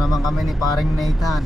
na naman kami ni paring Nathan.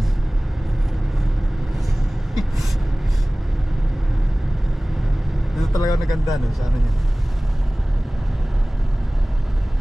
Dito talaga naganda no, sa ano niya.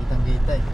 Kitang kita eh.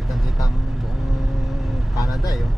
Kitang kita ang buong Canada eh. oh.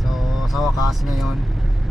So, sa wakas ngayon,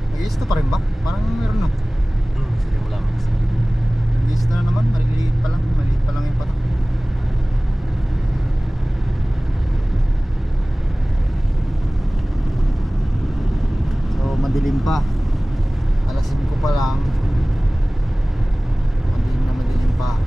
nag-iisto pa rin ba? Parang meron no. Hmm, sige mo lang. Nag-iisto na naman, maliliit pa lang. Maliit pa lang yung pato. So, madilim pa. Alas 5 pa lang. Madilim na madilim pa.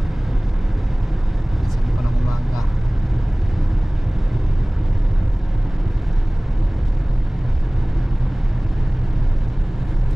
Alas 5 pa ng umaga.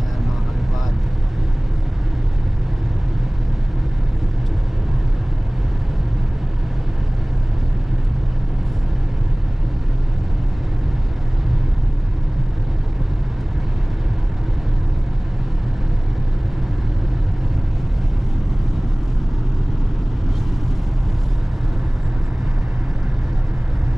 Yan mga kalipad.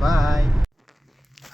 Bye bye.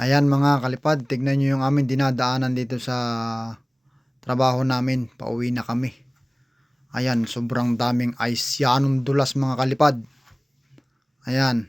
Ayan mga kalipad, tignan nyo yung aming dinadaanan dito sa trabaho namin. Pauwi na kami. Ayan, sobrang daming ice. Yanong dulas mga kalipad. Ayan.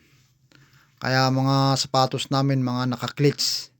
Kaya mga sapatos namin mga nakaklits.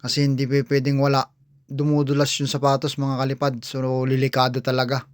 Kasi hindi pwedeng wala. Dumudulas yung sapatos mga kalipad. So lilikado talaga.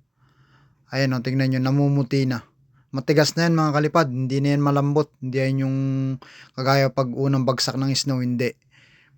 Ayan o, tingnan nyo, namumuti na. Matigas na yan mga kalipad. Hindi na yan malambot. Hindi yan yung kagaya pag unang bagsak ng snow. Hindi.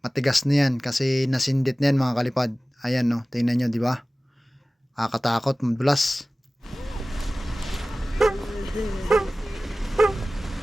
Matigas na yan kasi nasindit na yan mga kalipad. Ayan no, tingnan nyo, di ba? Kakatakot, madulas.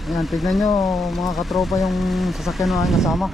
Ayan, tignan nyo mga katropa yung sasakyan na kasama.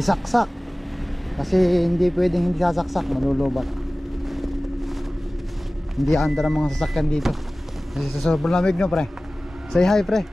Isaksak. Kasi hindi pwedeng hindi sasaksak, malulubat. Hindi andar ang mga sasakyan dito. Kasi sa sobrang lamig no pre. Say hi pre.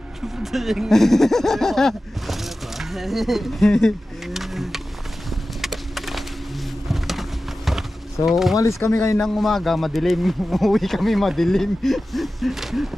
So umalis kami kaninang umaga, madilim. Umuwi kami madilim.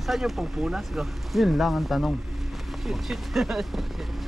Saan yung pangpunas ko? Yun lang ang tanong.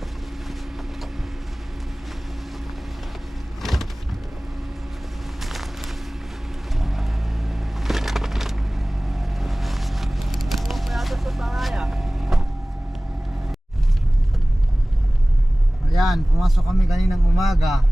Ayan, pumasok kami kaninang umaga.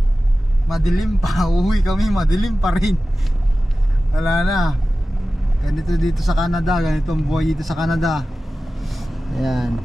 Madilim pa, uwi kami, madilim pa rin. Wala na. Ganito dito sa Canada, ganito ang buhay dito sa Canada. Ayan.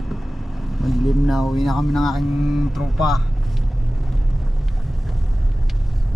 Madilim na, uwi na kami ng aking tropa.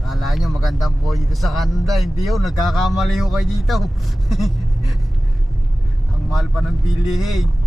Kala nyo magandang buhay dito sa Canada, hindi yun, nagkakamali ho kayo dito. ang mahal pa ng bilihin.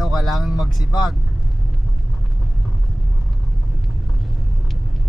Dito kailangan magsipag.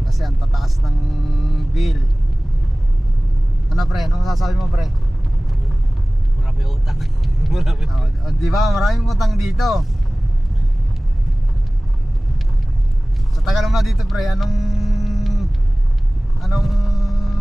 Kasi ang tataas ng bill. Ano pre? Anong sasabi mo pre? Marami utang. Marami. Oh, oh, di ba? Maraming utang dito. Sa tagal mo na dito pre, anong anong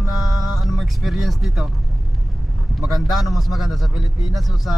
na ano mo experience dito? Maganda, ano mas maganda sa Pilipinas o sa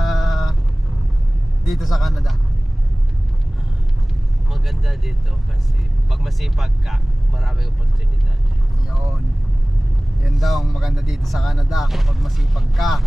dito sa Canada? Maganda dito kasi pag masipag ka, maraming oportunidad. Yun. Yun daw ang maganda dito sa Canada kapag masipag ka.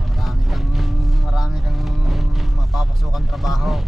Marami kang marami kang mapapasukan trabaho.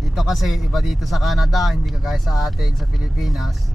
Dito kasi iba dito sa Canada, hindi kagaya sa atin sa Pilipinas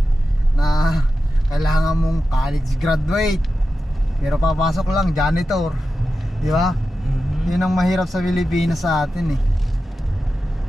na kailangan mong college graduate. Pero papasok lang janitor. Di ba? Yun ang mahirap sa Pilipinas sa atin eh.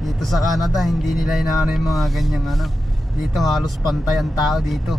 Dito sa Canada, hindi nila inaano yung mga ganyang ano. Dito halos pantay ang tao dito.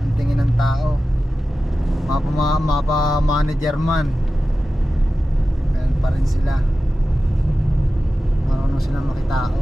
Ang tingin ng tao. Mapa, ma- mapa manager man. Ganun pa rin sila. Marunong sila makitao.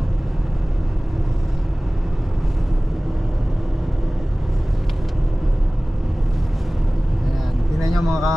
Ayan, tingnan nyo mga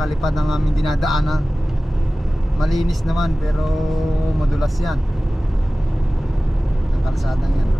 kalipad ng aming dinadaanan malinis naman pero madulas yan ang kalsadang yan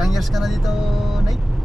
ilang years ka na dito Nate?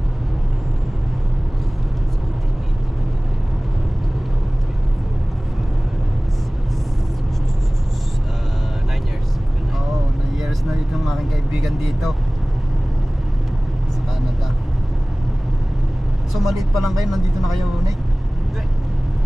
So maliit pa lang kayo, nandito na kayo, Nate? Hindi.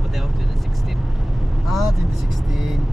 Pati ako 2016. Ah, 2016.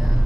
Ayan.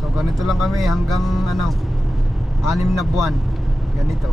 So ganito lang kami hanggang ano, anim na buwan. Ganito.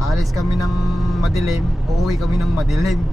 Alis kami ng madilim, uuwi kami ng madilim.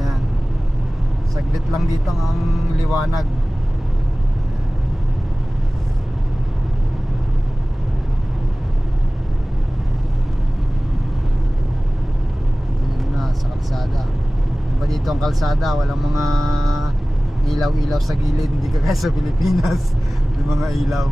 Ayan. Saglit lang dito ang liwanag. Dilim na sa kalsada. Iba dito ang kalsada, walang mga ilaw-ilaw sa gilid, hindi kagaya sa Pilipinas. May mga ilaw.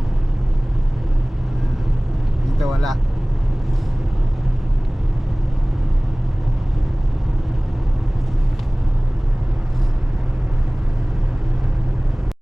Dito wala.